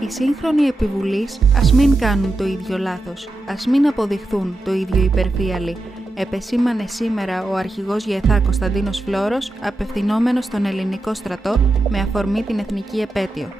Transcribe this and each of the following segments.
Οι σύγχρονοι επιβουλείς ας μην κάνουν το ίδιο λάθος, ας μην αποδειχθούν το ίδιο υπερφύαλοι, επεσήμανε σήμερα ο αρχηγός ΓΕΘΑ Κωνσταντίνος Φλόρος, απευθυνόμενος στον ελληνικό στρατό με αφορμή την εθνική επέτειο.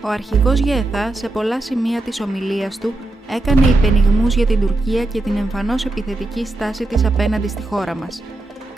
Ο αρχηγός ΓΕΘΑ σε πολλά σημεία της ομιλίας του έκανε υπενιγμούς για την Τουρκία και την εμφανώς επιθετική στάση της απέναντι στη χώρα μας.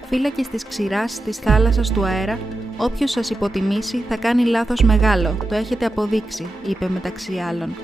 Φύλακες της ξηράς, της θάλασσας, του αέρα, όποιος σας υποτιμήσει θα κάνει λάθος μεγάλο, το έχετε αποδείξει, είπε μεταξύ άλλων.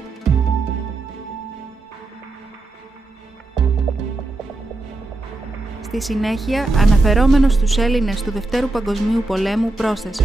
Στη συνέχεια, αναφερόμενος στους Έλληνες του Δευτέρου Παγκοσμίου Πολέμου, πρόσθεσε.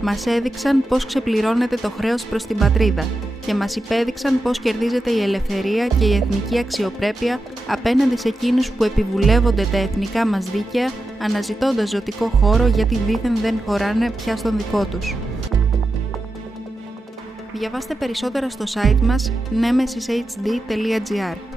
«Μας έδειξαν πώς ξεπληρώνεται το χρέος προς την πατρίδα και μας υπέδειξαν πώς κερδίζεται η ελευθερία και η εθνική αξιοπρέπεια απέναντι σε εκείνους που επιβουλεύονται τα εθνικά μας δίκαια αναζητώντας ζωτικό χώρο γιατί δήθεν δεν χωράνε πια στον δικό τους». Διαβάστε περισσότερα στο site μας nemesishd.gr